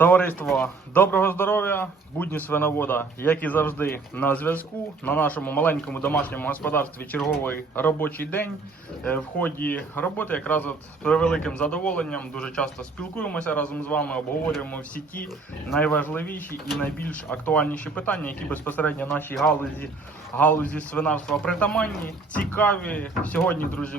Товариство, доброго здоров'я! Будні свиновода, як і завжди, на зв'язку на нашому маленькому домашньому господарстві черговий робочий день. Е, В ході роботи якраз от з превеликим задоволенням дуже часто спілкуємося разом з вами, обговорюємо всі ті найважливіші і найбільш актуальніші питання, які безпосередньо нашій галузі галузі свинарства притаманні, цікаві. Сьогодні, друзі,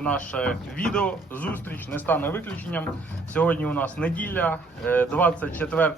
наше відео зустріч не стане виключенням. Сьогодні у нас неділя, е,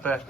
24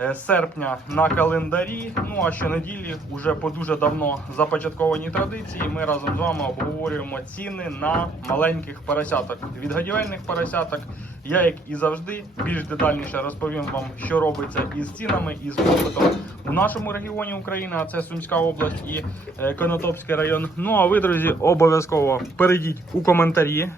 е, серпня на календарі. Ну а щонеділі, уже по дуже давно започаткованій традиції, ми разом з вами обговорюємо ціни на маленьких поросяток. Від гадівельних поросяток я, як і завжди, більш детальніше розповім вам, що робиться із цінами і з попитом у нашому регіоні України, а це Сумська область і е, Конотопський район. Ну а ви, друзі, обов'язково перейдіть у коментарі.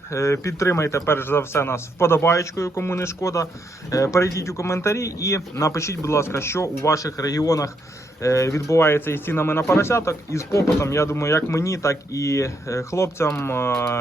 е, Підтримайте перш за все нас вподобаєчкою, кому не шкода. Е, Перейдіть у коментарі і напишіть, будь ласка, що у ваших регіонах відбувається із цінами на поросяток і з попитом. Я думаю, як мені, так і хлопцям,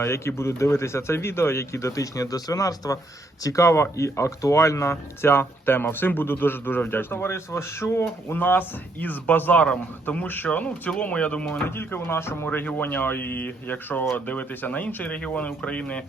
які будуть дивитися це відео, які дотичні до свинарства. Цікава і актуальна ця тема. Всім буду дуже дуже вдячний. Товариство, що у нас із базаром? Тому що ну в цілому, я думаю, не тільки у нашому регіоні, а і якщо дивитися на інші регіони України,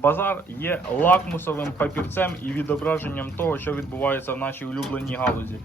базар є лакмусовим папірцем і відображенням того, що відбувається в нашій улюбленій галузі.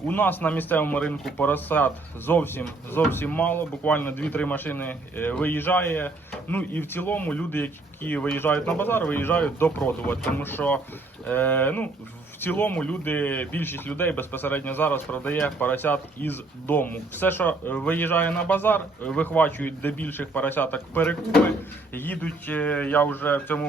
У нас на місцевому ринку поросят зовсім зовсім мало. Буквально 2-3 машини е, виїжджає. Ну і в цілому люди, які виїжджають на базар, виїжджають допродувати, тому що е, ну в цілому люди, більшість людей безпосередньо зараз продає поросят із дому. Все, що е, виїжджає на базар, е, вихвачують де більших поросяток перекупи. Їдуть, е, я вже в цьому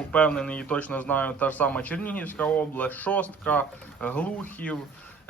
впевнений і точно знаю, та ж сама Чернігівська область, Шостка, Глухів.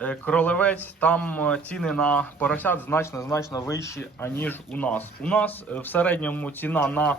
Е, Кролевець, там е, ціни на поросят значно значно вищі, аніж у нас. У нас е, в середньому ціна на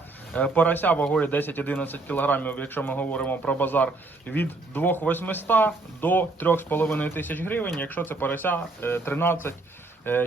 порося вагою 10-11 кг, якщо ми говоримо про базар, від 2800 до 3,5 тисяч гривень, якщо це порося е, 13 е,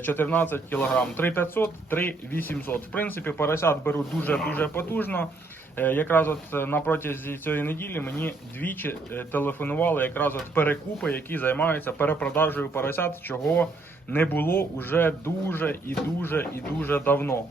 14 кг, 3500, 3800. В принципі, поросят беру дуже дуже потужно. Е, Якраз от е, на протязі цієї неділі мені двічі е, телефонували якраз от перекупи, які займаються перепродажею поросят, чого не було уже дуже і дуже і дуже давно.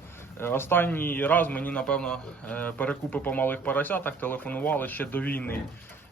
Останній раз мені, напевно, перекупи по малих поросятах телефонували ще до війни.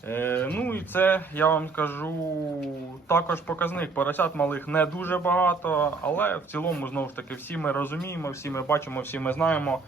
Е, Ну і це я вам скажу також показник. Поросят малих не дуже багато, але в цілому знову ж таки всі ми розуміємо, всі ми бачимо, всі ми знаємо,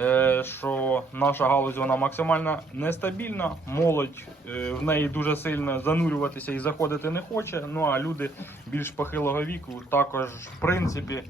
е, що наша галузь вона максимально нестабільна. Молодь е, в неї дуже сильно занурюватися і заходити не хоче. Ну а люди більш похилого віку також в принципі.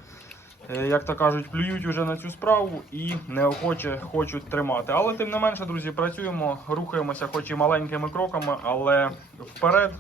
Е, як то кажуть, плюють уже на цю справу і неохоче хочуть тримати. Але тим не менше, друзі, працюємо, рухаємося, хоч і маленькими кроками, але вперед.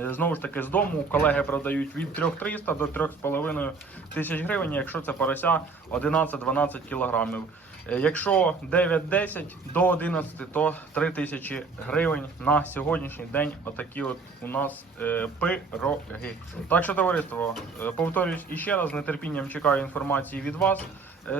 Е, Знову ж таки, з дому колеги продають від 3300 до 3,5 тисяч гривень, якщо це порося 11-12 кілограмів. Е, Якщо 9-10 до 11, то 3 тисячі гривень на сьогоднішній день. Отакі от у нас е, пироги. Так що, товариство, е, повторюсь іще раз, з нетерпінням чекаю інформації від вас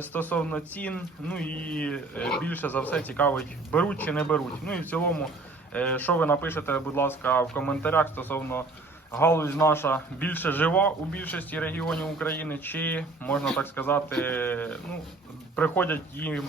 стосовно цін. Ну і більше за все цікавить, беруть чи не беруть. Ну і в цілому, що ви напишете, будь ласка, в коментарях стосовно. Галузь наша більше жива у більшості регіонів України, чи можна так сказати, ну приходять їм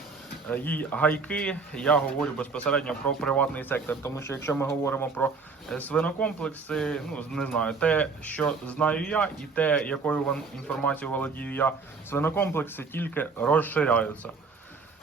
е, їй гайки. Я говорю безпосередньо про приватний сектор. Тому що якщо ми говоримо про е, свинокомплекси, ну не знаю, те, що знаю я, і те, якою вам інформацією володію я, свинокомплекси тільки розширяються.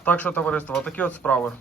Так що, товариство, такі от справи.